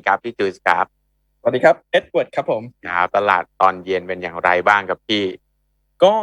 ดีครับพี่จูสครับสวัสดีครับเอ็ดเวิร์ดครับผมครับตลาดตอนเย็นเป็นอย่างไรบ้างครับพี่ ก็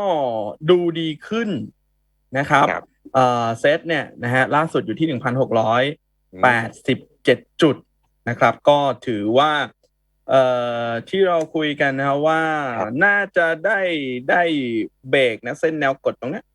ดูดีขึ้นนะครับครับเอ่อเซตเนี่ยนะฮะล่าสุดอยู่ที่หนึ่งพันหกร้อยแปดสิบเจ็ดจุดนะครับ ก็ถือว่าเอ่อที่เราคุยกันนะครับว่าครับน่าจะได้ได้เบรกนะเส้นแนวกดตรงเนี้ย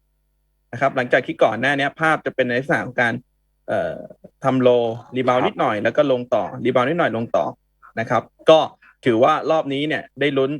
นะครับ หลังจากที่ก่อนหน้าเนี้ยภาพจะเป็นในลักษณะของการเอ่อ ทำโลรีบาวนิดหน่อยแล้วก็ลงต่อรีบาวนิดหน่อยลงต่อนะครับ ก็ถือว่ารอบนี้เนี่ยได้ลุ้น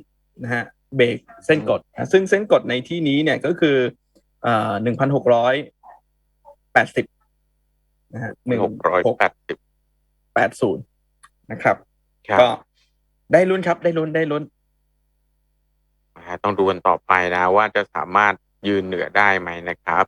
นะฮะเบรกเส้นกดนะซึ่งเส้นกดในที่นี้เนี่ยก็คือเอ่อหนึ่งพันหกร้อยแปดสิบนะฮะหนึ่งหกร้อยแปดสิบแปดศูนย์นะครับครับก็ได้ลุ้นครับได้ลุ้นได้ลุ้นอ่าต้องดูกันต่อไปนะว่าจะสามารถยืนเหนือได้ไหมนะครับ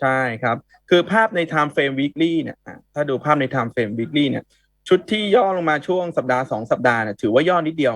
ใช่ครับ คือภาพใน time frame weekly เนี่ยถ้าดูภาพใน time frame weekly เนี่ย ชุดที่ย่อลงมาช่วงสัปดาห์สองสัปดาห์เนี่ยถือว่าย่อนิดเดียว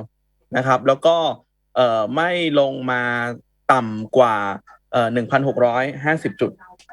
นะครับ แล้วก็เอ่อไม่ลงมาต่ำกว่าเอ่อหนึ่งพันหกร้อยห้าสิบจุด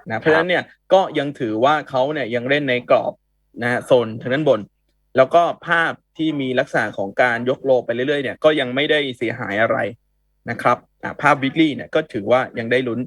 นะเพราะฉะนั้นเนี่ยก็ยังถือว่าเขาเนี่ยยังเล่นในกรอบนะโซนทางด้านบน แล้วก็ภาพที่มีลักษณะของการยกโลไปเรื่อยๆเนี่ยก็ยังไม่ได้เสียหายอะไรนะครับภาพ weekly เนี่ยก็ถือว่ายังได้ลุ้น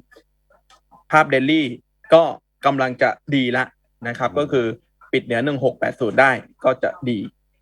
ภาพเดลี่ ก็กำลังจะดีละนะครับ ก็คือปิดเหนือ 1680 ได้ก็จะดี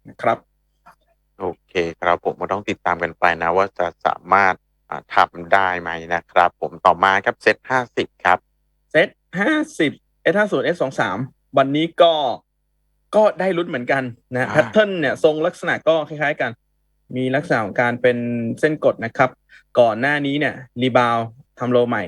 นะครับ โอเคครับผมก็ต้องติดตามกันไปนะ ว่าจะสามารถอ่าทำได้ไหมนะครับ ผมต่อมาครับเซตห้าสิบครับเซต50 S50 S23 วันนี้ก็ก็ได้ลุ้นเหมือนกันนะอ่าแพทเทิร์นเนี่ยทรงลักษณะก็คล้ายๆกัน มีลักษณะของการเป็นเส้นกดนะครับ ก่อนหน้านี้เนี่ยรีบาวทำโลใหม่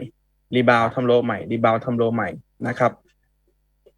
รีบาวทำโลใหม่รีบาวทำโลใหม่นะครับ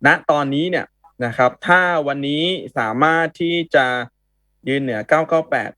ณตอนนี้เนี่ยนะครับ ถ้าวันนี้สามารถที่จะยืนเหนือ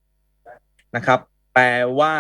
998 นะครับ แปลว่า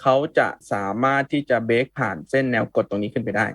เขาจะสามารถที่จะเบรกผ่านเส้นแนวกดตรงนี้ขึ้นไปได้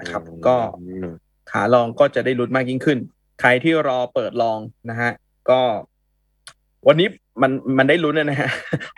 นะครับ ก็ขาลองก็จะได้ลุ้นมากยิ่งขึ้น ใครที่รอเปิดลองนะฮะก็ วันนี้มันมันได้ลุ้นนะฮะ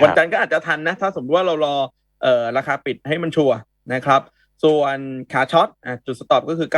วันจันทร์ก็อาจจะทันนะ ถ้าสมมติว่าเรารอเอ่อราคาปิดให้มันชัวร์นะครับ ส่วนขาช็อตอะจุดสต็อปก็คือ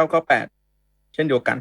998 เช่นเดียวกัน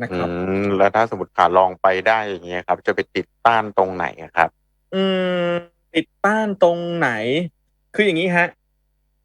นะอืครับมแล้วถ้าสมมติขาลองไปได้อย่างเงี้ยครับ จะไปติดต้านตรงไหนอะครับ อืม ติดต้านตรงไหน คืออย่างนี้ฮะ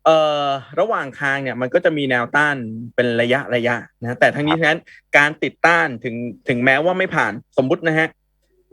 เอ่อระหว่างทางเนี่ยมันก็จะมีแนวต้านเป็นระยะระยะนะแต่ทั้งนี้ทั้งนั้นการติดต้านถึงถึงแม้ว่าไม่ผ่านสมมุตินะฮะ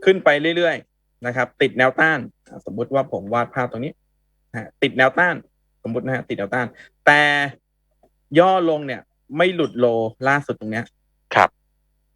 ขึ้นไปเรื่อยๆนะครับ ติดแนวต้านอะสมมุติว่าผมวาดภาพตรงนี้นะฮะติดแนวต้านส มมุตินะฮะติดแนวต้าน แต่ย่อลงเนี่ย ไม่หลุดโลล่าสุดตรงเนี้ย ครับ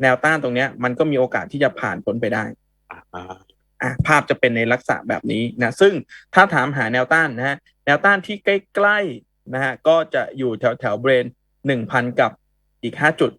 แนวต้านตรงเนี้ย มันก็มีโอกาสที่จะผ่านพ้นไปได้อ่าอะภาพจะเป็นในลักษณะแบบนี้นะซึ่งถ้าถามหาแนวต้านนะฮะแนวต้านที่ใกล้ๆนะฮะก็จะอยู่แถวแถวๆเบรนหนึ่งพันกับอีกห้าจุด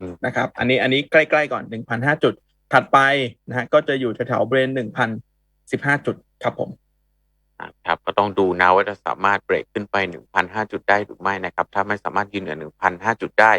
อืมนะครับ อันนี้อันนี้ใกล้ๆก่อนหนึ่งพันห้าจุด ถัดไปนะฮะก็จะอยู่แถวแถวๆเบรนหนึ่งพันสิบห้าจุดครับผมอ่า ครับ ก็ต้องดูนะว่าจะสามารถเบรกขึ้นไปหนึ่งพันห้าจุดได้หรือไม่นะครับ ถ้าไม่สามารถยืนเหนือหนึ่งพันห้าจุดได้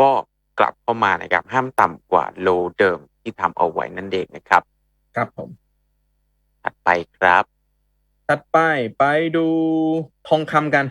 ก็กลับเข้ามานะครับ ห้ามต่ำกว่าโลเดิมที่ทำเอาไว้นั่นเองนะครับ ครับผม ถัดไปครับ ถัดไปไปดูทองคำกัน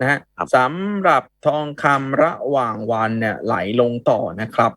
นะฮะครับสำหรับทองคำระหว่างวันเนี่ยไหลลงต่อนะครับ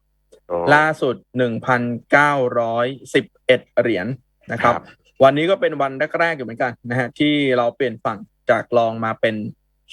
ล่าสุด 1,911 เหรียญนะครับครับ วันนี้ก็เป็นวันแรกๆอยู่เหมือนกันนะฮะที่เราเปลี่ยนฝั่งจากลองมาเป็น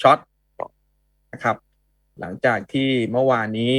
ช็อตนะครับ หลังจากที่เมื่อวานนี้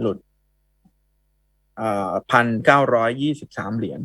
หลุดพันเก้าร้อยยี่สิบสามเหรียญ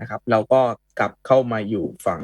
นะครับ เราก็กลับเข้ามาอยู่ฝั่ง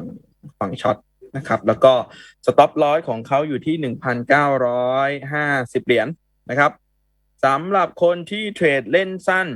ฝั่งช็อตนะครับ แล้วก็สต็อปลอสของเขาอยู่ที่หนึ่งพันเก้าร้อยห้าสิบเหรียญนะครับสำหรับคนที่เทรดเล่นสั้น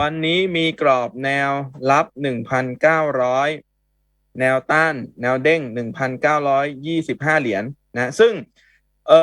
วันนี้มีกรอบแนวรับ 1,900 แนวต้าน แนวเด้ง 1,925 เหรียญนะซึ่งเอ่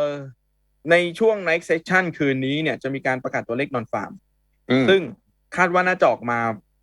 อในช่วง next session คืนนี้เนี่ยจะมีการประกาศตัวเลขนอนฟาร์มอืมซึ่งคาดว่าน่าจะออกมา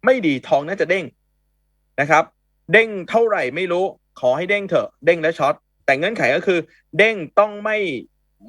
ไม่ดีทองน่าจะเด้งนะครับ เด้งเท่าไหร่ไม่รู้ขอให้เด้งเถอะ เด้งและช็อต แต่เงื่อนไขก็คือ เด้งต้องไม่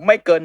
ไม่เกิน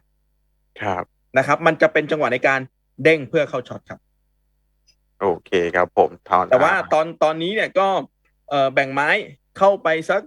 1925ครับนะครับ มันจะเป็นจังหวะในการ เด้งเพื่อเข้าช็อตครับ โอเคครับผมตอนแต่ว่าตอนตอนนี้เนี่ยก็เอ่อแบ่งไม้เข้าไปสัก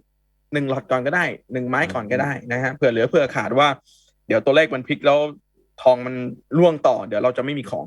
หนึ่งหลอดก่อนก็ได้หนึ่งไม้ก่อนก็ได้นะฮะเผื่อเหลือเผื่อขาดว่า เดี๋ยวตัวเลขมันพลิกแล้วทองมันล่วงต่อ เดี๋ยวเราจะไม่มีของ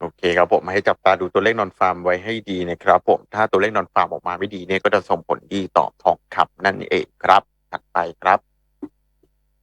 โอเคครับผมให้จับตาดูตัวเลขนอนฟาร์มไว้ให้ดีนะครับ ผมถ้าตัวเลขนอนฟาร์มออกมาไม่ดีเนี่ยก็จะส่งผลดีต่อทองคำนั่นเองครับถัดไปครับ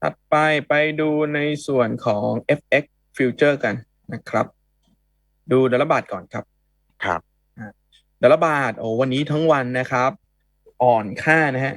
ถัดไปไปดูในส่วนของ FX Future กัน นะครับ ดูดอลลาร์บาทก่อนครับครับดอลลาร์บาทโอ้วันนี้ทั้งวันนะครับ อ่อนค่านะฮะ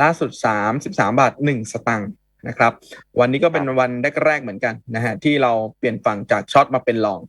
ล่าสุด33บาท1สตังค์นะครับ วันนี้ก็เป็นวันแรกๆเหมือนกันนะฮะที่เราเปลี่ยนฝั่งจากช็อตมาเป็นลอง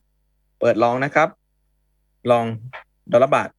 เปิดลองนะครับ ลองดอลลาร์บาท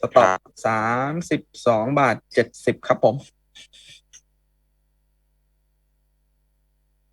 สต็อปสามสิบสองบาทเจ็ดสิบครับผม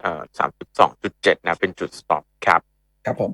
เอ่อสามสิบสองจุดเจ็ดนะ เป็นจุดสต็อปครับ ครับผม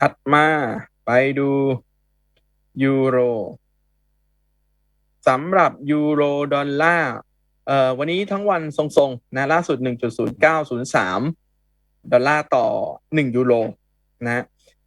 ถัดมาไปดูยูโรสำหรับยูโรดอลลาร์เอ่อวันนี้ทั้งวันทรงๆนะล่าสุด 1.0903 ดอลลาร์ต่อ 1 ยูโรนะ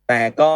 แต่ก็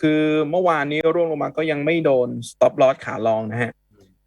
คือเมื่อวานนี้ร่วงลงมาก็ยังไม่โดน stop loss ขาลองนะฮะ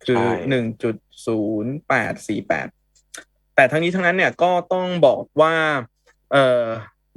คือใช่หนึ่งจุดศูนย์แปดสี่แปดแต่ทั้งนี้ทั้งนั้นเนี่ยก็ต้องบอกว่าเอ่อ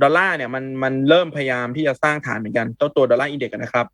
ดอลลาร์เนี่ยมันมันเริ่มพยายามที่จะสร้างฐานเหมือนกันตัวตัวดอลลาร์อินเด็กซ์นะครับ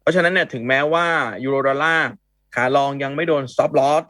เพราะฉะนั้นเนี่ยถึงแม้ว่ายูโรดอลลาร์ขาลองยังไม่โดน stop loss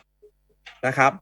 นะครับ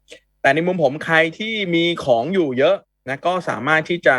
แต่ในมุมผมใครที่มีของอยู่เยอะนะก็สามารถที่จะ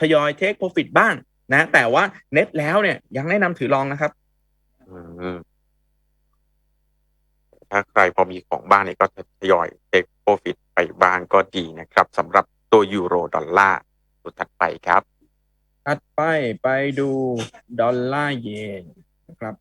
ทยอยเทค profit บ้างนะ แต่ว่าเน็ตแล้วเนี่ยยังแนะนำถือลองนะครับถ้าใครพอมีของบ้านเนี่ยก็ทยอยเทคโปรฟิตไปบ้างก็ดีนะครับสำหรับตัวยูโรดอลลาร์ตัวถัดไปครับ ถัดไปไปดูดอลลาร์เยนนะครับ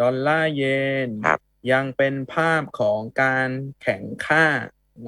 ดอลลาร์เยนครับ ยังเป็นภาพของการแข่งค่า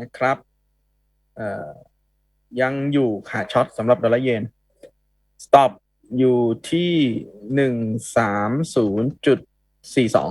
นะครับเอ่อยังอยู่ขาช็อตสำหรับดอลลาร์เยน stop อยู่ที่หนึ่งสามศูนย์จุดสี่สอง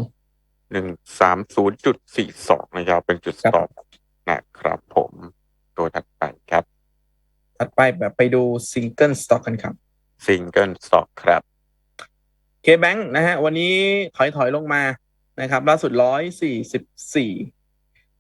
หนึ่งสามศูนย์จุดสี่สองนะครับ เป็นจุดสครับ ต็อปนะครับผม ตัวถัดไปครับ ถัดไปแบบไปดูซิงเกิลสต็อกกันครับซิงเกิลสต็อกครับ K-Bank นะฮะวันนี้ถอยถอยลงมานะครับ ล่าสุดร้อยสี่สิบสี่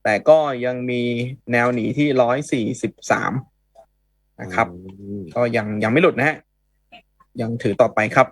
แต่ก็ยังมีแนวหนีที่ร้อยสี่สิบสามนะครับอืมก็ยังยังไม่หลุดนะฮะยังถือต่อไปครับ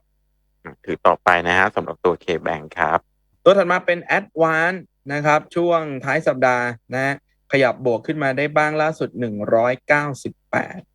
ถือต่อไปนะฮะสำหรับตัว K-Bank ครับ ตัวถัดมาเป็น a d v a n c e นะครับ ช่วงท้ายสัปดาห์นะฮะขยับบวกขึ้นมาได้บ้างล่าสุด198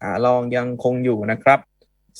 ขาลองยังคงอยู่นะครับ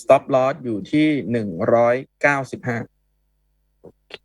stop loss อยู่ที่ 195 โอเค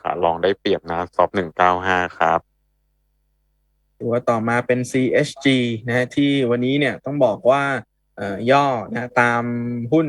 ค่ะลองได้เปรียบนะซอฟหนึ่งเก้าห้าครับ ตัวต่อมาเป็น CHG นะฮะที่วันนี้เนี่ยต้องบอกว่าเอ่อย่อนะตามหุ้น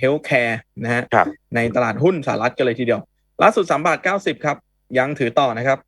Healthcare นะฮะครับในตลาดหุ้นสหรัฐกันเลยทีเดียว ล่าสุด3บาท90 ครับ ยังถือต่อนะครับ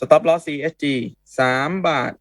Stop Loss CHG 3บาท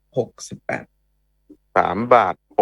68สามบาทห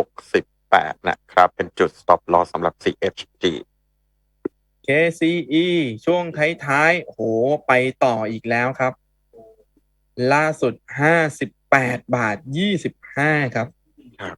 กสิบแปดนะครับ เป็นจุด stop loss สำหรับ CHG KCE ช่วงท้ายๆโอ้โหไปต่ออีกแล้วครับ ล่าสุด 58 บาท 25 ครับครับ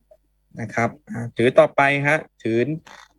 นะครับอ่าถือต่อไปฮะ ถือ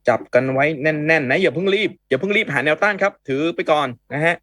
จับกันไว้แน่นๆนะอย่าเพิ่งรีบ อย่าเพิ่งรีบหาแนวต้านครับ ถือไปก่อนนะฮะ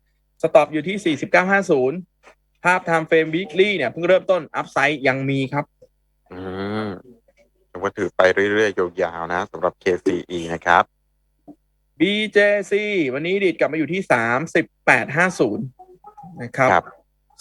สต็อปอยู่ที่ 49.50 ภาพ Time Frame Weekly เนี่ยเพิ่งเริ่มต้นอัพไซด์ยังมีครับ อืม เรียกว่าถือไปเรื่อยๆยาวๆนะสำหรับ KCE นะครับ BJC วันนี้ดีดกลับมาอยู่ที่38.50นะครับครับ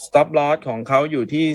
stop loss ของเขาอยู่ที่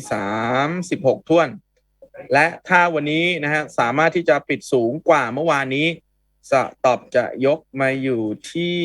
36ท่วน และถ้าวันนี้นะฮะสามารถที่จะปิดสูงกว่าเมื่อวานนี้สตอบจะยกมาอยู่ที่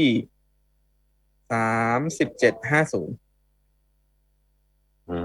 37.50อื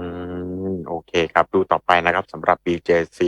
ม โอเคครับ ดูต่อไปนะครับสำหรับ BJC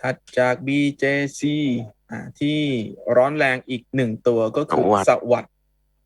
ถัดจาก BJC อ่าที่ร้อนแรงอีกหนึ่งตัวก็คือสวัสดิ์สวัสด์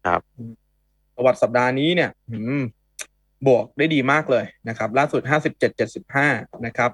ครับสวัสด์สัปดาห์นี้เนี่ยอืมบวกได้ดีมากเลยนะครับ ล่าสุด 57.75 นะครับ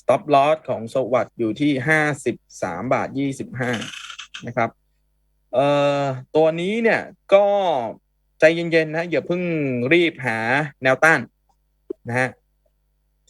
stop loss ของสวัสด์อยู่ที่ 53 บาท 25 นะครับเอ่อตัวนี้เนี่ยก็ใจเย็นๆนะอย่าเพิ่งรีบหาแนวต้านนะฮะ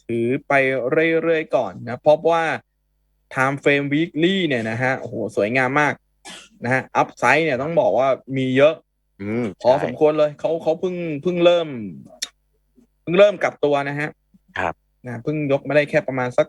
ถือไปเรื่อยๆก่อนนะเพราะว่า time frame weekly เนี่ยนะฮะโอ้โหสวยงามมากนะฮะ upside เนี่ยต้องบอกว่ามีเยอะอืมพอใช่สมควรเลยเขาเขาเพิ่งเพิ่งเริ่ม เพิ่งเริ่มกลับตัวนะฮะ ครับนะเพิ่งยกมาได้แค่ประมาณสัก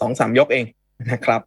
สองสามยกเองนะครับ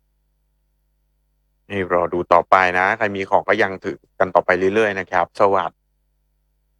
นี่รอดูต่อไปนะ ใครมีของก็ยังถือกันต่อไปเรื่อยๆนะครับ สวัสดี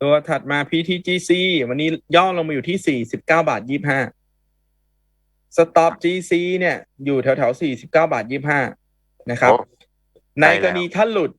ตัวถัดมา PTGC วันนี้ย่อลงมาอยู่ที่49บาท 25 Stop GC เนี่ย อยู่แถวแถวๆ49บาท25นะครับโอ้ในใกล้แล้วกรณีถ้าหลุด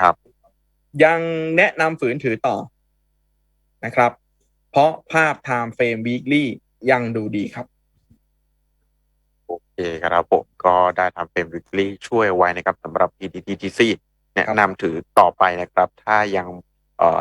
ครับ ยังแนะนำฝืนถือต่อนะครับ เพราะภาพ Time Frame Weekly ยังดูดีครับ โอเคครับผมก็ได้ทำเป็นวิกฤตช่วยไว้นะครับสำหรับ PTTGC แนะนำถือต่อไปนะครับ ถ้ายังเอ่อ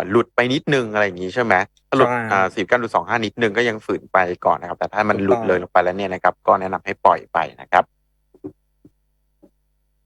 หลุดไปนิดนึงอะไรอย่างนี้ใช่ไหมถ้าหลุดใช่อ่าสิบเก้าหลุดสองห้านิดนึงก็ยังฝืนไปก่อนนะครับ แต่ถ้ามันถูกหลุดต้องเลยลงไปแล้วเนี่ยนะครับ ก็แนะนำให้ปล่อยไปนะครับ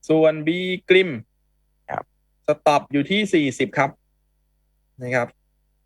ส่วน B กริมครับสต็อปอยู่ที่40ครับนะครับ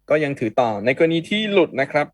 ก็ยังถือต่อในกรณีที่หลุดนะครับ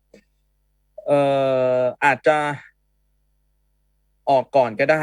เอ่ออาจจะออกก่อนก็ได้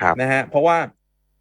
ครับนะฮะเพราะว่า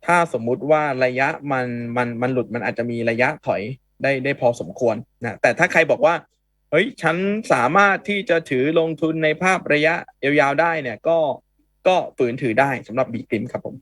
ถ้าสมมุติว่าระยะมันมันมันหลุดมันอาจจะมีระยะถอย ได้ได้พอสมควรนะแต่ถ้าใครบอกว่าเฮ้ยฉันสามารถที่จะถือลงทุนในภาพระยะยาวๆได้เนี่ยก็ก็ฝืนถือได้สำหรับบีกริมครับผม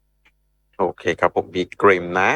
โอเคครับผมบีกริมนะ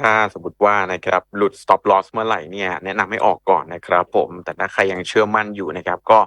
ถ้าสมมติว่านะครับหลุด stop loss เมื่อไหร่เนี่ย แนะนำให้ออกก่อนนะครับผม แต่ถ้าใครยังเชื่อมั่นอยู่นะครับ ก็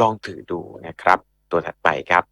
ลองถือดูนะครับ ตัวถัดไปครับ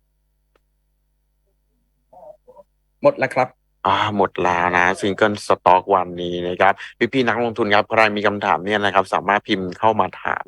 หมดแล้วครับ อ่าหมดแล้วนะ ซิงเกิลสต็อกวันนี้นะครับพี่พี่ ๆ นักลงทุนครับ ใครมีคำถามเนี่ยนะครับ สามารถพิมพ์เข้ามาถาม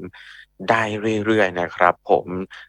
ได้เรื่อย ๆ นะครับผม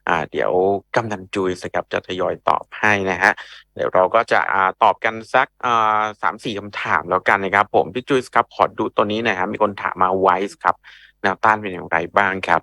อ่า เดี๋ยวกำนันจุยสครับจะทยอยตอบให้นะฮะ เดี๋ยวเราก็จะ อ่า ตอบกันสัก อ่าสามสี่คำถามแล้วกันนะครับผม พี่จุยครับ ขอดูตัวนี้หนะฮะมีคนถามมาไวส์ครับแนวต้านเป็นอย่างไรบ้างครับ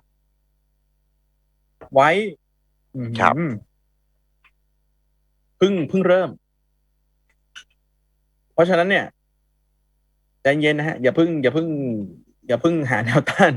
ไว้ครับอืมเพิ่งเพิ่งเริ่มเพ ราะฉะนั้นเนี่ยใจเย็นนะฮะอย่าเพิ่งอย่าเพิ่ง อย่าเพิ่งหาแนวต้าน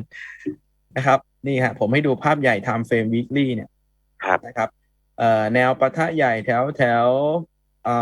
นะครับ นี่ฮะผมให้ดูภาพใหญ่ Time Frame Weekly เนี่ยครับนะครับเอ่อแนวปะทะใหญ่แถวแถวเอ่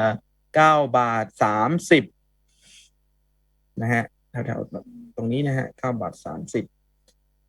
อเก้าบาทสามสิบนะฮะแถวแถวตรงนี้นะฮะเก้าบาทสามสิบ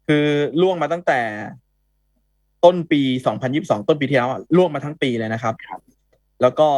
คือล่วงมาตั้งแต่ต้นปีสองพันยิบสองต้นปีที่แล้วอะล่วงมาทั้งปีเลยนะครับครับแล้วก็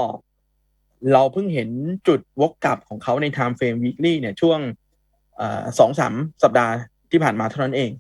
เราเพิ่งเห็นจุดวกกลับของเขาใน Time Frame Weekly เนี่ยช่วงสองสามสัปดาห์ที่ผ่านมาเท่านั้นเอง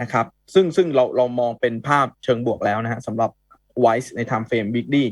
นะครับ ซึ่งซึ่งเราเรามองเป็นภาพเชิงบวกแล้วนะฮะสำหรับ Wise ใน Time Frame Weekly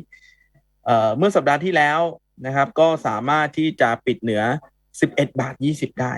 เอ่อเมื่อสัปดาห์ที่แล้วนะครับ ก็สามารถที่จะปิดเหนือ 11 บาท 20 ได้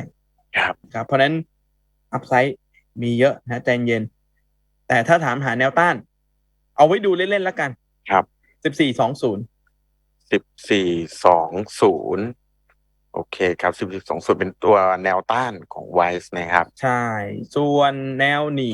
ครับครับ เพราะฉะนั้นอัพไซด์มีเยอะนะใจเย็น แต่ถ้าถามหาแนวต้าน เอาไว้ดูเล่นๆแล้วกัน ครับ 1420 สิบสี่สองศูนย์โอเคครับสิบสองศูนย์เป็นตัวแนวต้านของไวส์นะครับ ใช่ ส่วนแนวหนี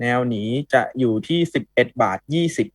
แนวหนีจะอยู่ที่11บาท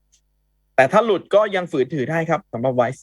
20แต่ถ้าหลุดก็ยังฝืนถือได้ครับสำหรับ Wise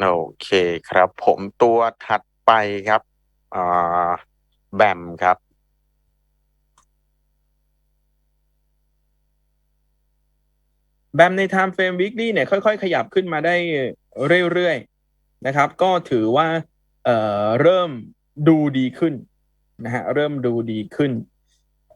โอเคครับ ผมตัวถัดไปครับอ่าแบมครับ แบมใน Time Frame Weekly เนี่ยค่อยๆ ขยับขึ้นมาได้เรื่อยๆนะครับ ก็ถือว่าเอ่อเริ่มดูดีขึ้นนะฮะเริ่มดูดีขึ้น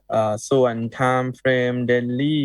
เอ่อส่วน Time Frame Daily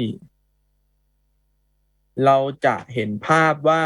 เราจะเห็นภาพว่า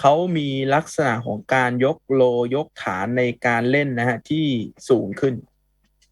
เขามีลักษณะของการยกโลยกฐานในการเล่นนะฮะที่สูงขึ้น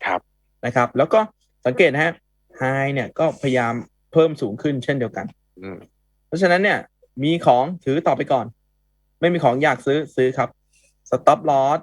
ครับนะครับ แล้วก็สังเกตนะฮะไฮเนี่ยก็พยายามเพิ่มสูงขึ้นเช่นเดียวกันอืมเพ ราะฉะนั้นเนี่ย มีของถือต่อไปก่อน ไม่มีของอยากซื้อซื้อครับ stop loss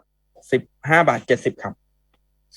สิบห้าบาทเจ็ดสิบครับ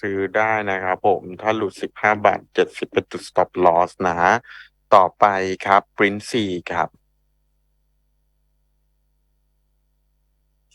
ซื้อได้นะครับผมถ้าหลุดสิบห้าบาทเจ็ดสิบเป็นจุด stop loss นะต่อไปครับ Print C ครับ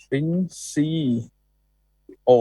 ปรินซีโอ้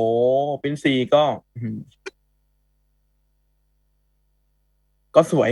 ปรินซีก็อื้อหือก็สวย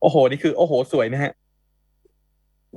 โอ้โห นี่คือ โอ้โห สวยนะฮะ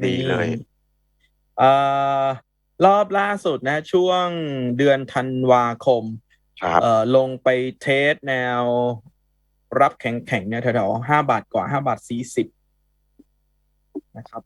ดีเลยเอ่อรอบล่าสุดนะ ช่วงเดือนธันวาคมครับเอ่อลงไปเทสแนวรับแข็งๆเนี่ยแถวๆห้าบาทกว่าห้าบาทสี่สิบนะครับ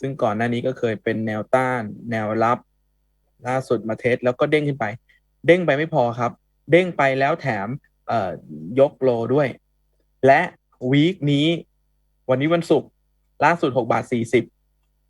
ซึ่งก่อนหน้านี้ก็เคยเป็นแนวต้าน แนวรับ ล่าสุดมาเทสแล้วก็เด้งขึ้นไป เด้งไปไม่พอครับ เด้งไปแล้วแถมเอ่อยกโลด้วย และวีคนี้ วันนี้วันศุกร์ล่าสุดหกบาทสี่สิบ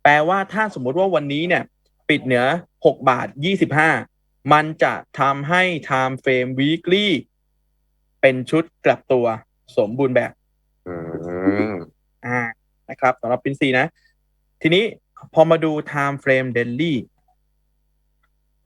แปลว่าถ้าสมมุติว่าวันนี้เนี่ย ปิดเหนือ 6 บาท 25 มันจะทำให้ time frame weekly เป็นชุดกลับตัวสมบูรณ์แบบอืมอ่านะครับสำหรับปินซีนะ ทีนี้พอมาดู time frame daily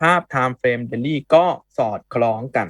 ภาพ time frame daily ก็สอดคล้องกัน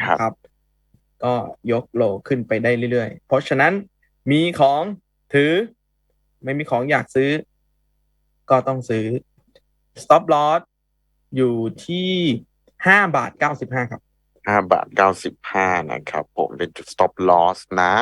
ครับครับก็ยกโลขึ้นไปได้เรื่อยๆ เพราะฉะนั้นมีของถือ ไม่มีของอยากซื้อ ก็ต้องซื้อ stop loss อยู่ที่ห้าบาทเก้าสิบห้าครับห้าบาทเก้าสิบห้านะครับ ผมเป็นจุด stop loss นะ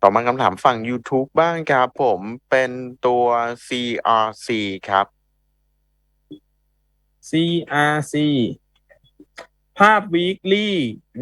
ต่อมาคำถามฝั่ง YouTube บ้างครับ ผมเป็นตัว CRC ครับ CRC ภาพ weekly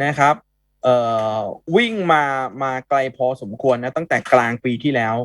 นะครับเอ่อวิ่งมามาไกลพอสมควรนะ ตั้งแต่กลางปีที่แล้ว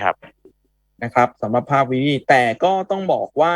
ครับ นะครับสำหรับภาพ weekly แต่ก็ต้องบอกว่า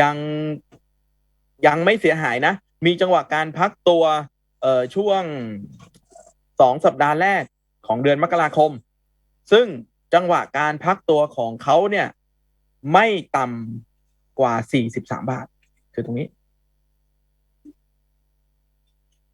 ยังยังไม่เสียหายนะ มีจังหวะการพักตัวเอ่อช่วงสองสัปดาห์แรกของเดือนมกราคม ซึ่งจังหวะการพักตัวของเขาเนี่ย ไม่ต่ำกว่า 43 บาท คือตรงนี้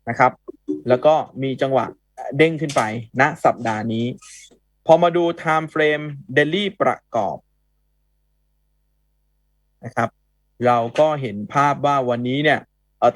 นะครับ แล้วก็มีจังหวะเด้งขึ้นไปณสัปดาห์นี้ พอมาดู time frame daily ประกอบนะครับ เราก็เห็นภาพว่าวันนี้เนี่ยเออ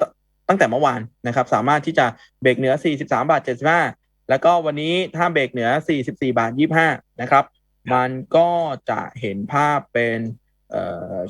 ตั้งแต่เมื่อวานนะครับ สามารถที่จะเบรกเหนือ 43 บาท 75 แล้วก็วันนี้ถ้าเบรกเหนือ 44 บาท 25 นะครับ มันก็จะเห็นภาพเป็น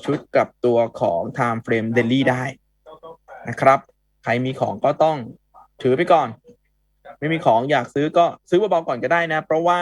ชุดกับตัวของ time frame daily ได้นะครับ ใครมีของก็ต้องถือไปก่อน ไม่มีของอยากซื้อก็ซื้อเบาๆก่อนก็ได้นะ เพราะว่า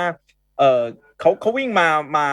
เออเขาเขาวิ่งมามา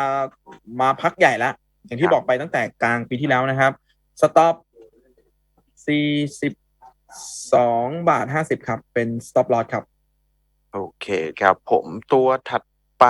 มาพักใหญ่แล้วอย่างที่ครับบอกไปตั้งแต่กลางปีที่แล้วนะครับสต็อปสี่สิบสองบาทห้าสิบครับ เป็นสต็อปลอ s ครับ โอเคครับ ผมตัวถัดไป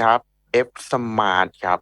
ครับ F Smart ครับ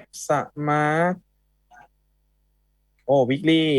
F Smart โอ้วิกลี่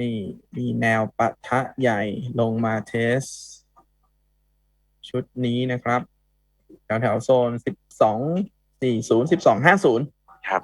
นี่มีแนวปะทะใหญ่ลงมาเทส ชุดนี้นะครับ แถวแถวๆโซนสิบสองสี่ศูนย์สิบสองห้าศูนย์ครับ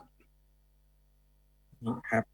นี่ครับ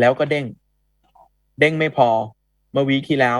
แล้วก็เด้ง เด้งไม่พอ เมื่อวีคที่แล้ว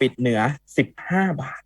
ปิดเหนือสิบห้าบาท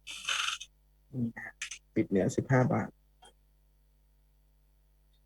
นี่นะปิดเหนือสิบห้าบาท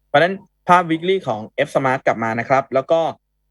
เพราะฉะนั้นภาพวิกฤตของ F Smart กลับมานะครับ แล้วก็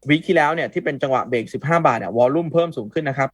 วีคที่แล้วเนี่ยที่เป็นจังหวะเบรก15บาทเนี่ยวอลลุ่มเพิ่มสูงขึ้นนะครับ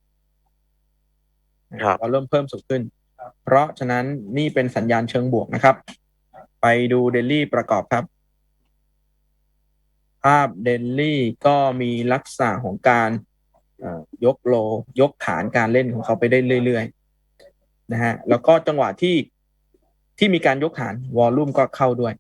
ครับวอลลุ่มเพิ่มสูงขึ้น เพราะฉะนั้นนี่เป็นสัญญาณเชิงบวกนะครับ ไปดูเดลี่ประกอบครับ ภาพเดลี่ก็มีลักษณะของการเอ่อยกโล ยกฐานการเล่นของเขาไปได้เรื่อยๆนะฮะแล้วก็จังหวะที่ที่มีการยกฐานวอลลุ่มก็เข้าด้วย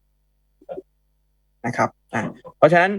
นะครับอะเพราะฉะนั้น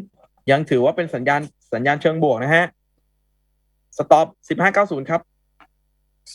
ยังถือว่าเป็นสัญญาณสัญญาณเชิงบวกนะฮะสต็อป1590ครับ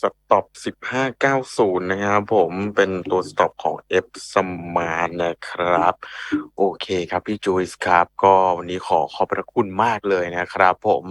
สต็อปสิบห้าเก้าศูนย์นะครับผมเป็นตัวสต็อปของ F Smart นะครับ โอเคครับพี่จูสครับ ก็วันนี้ขอขอบพระคุณมากเลยนะครับ ผม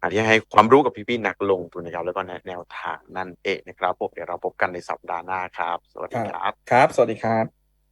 อาที่ให้ความรู้กับพี่ๆนักลงทุนนะครับ แล้วก็แนะแนวทางนั่นเองนะครับผมเดี๋ยวเราพบกันในสัปดาห์หน้าครับ สวัสดีครับ ครับ สวัสดีครับ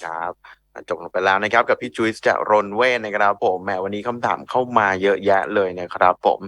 ครับ จบลงไปแล้วนะครับ กับพี่จุ้ยจะรนเว้นนะครับผมแหมวันนี้คำถามเข้ามาเยอะแยะเลยนะครับผม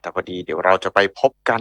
แต่พอดีเดี๋ยวเราจะไปพบกัน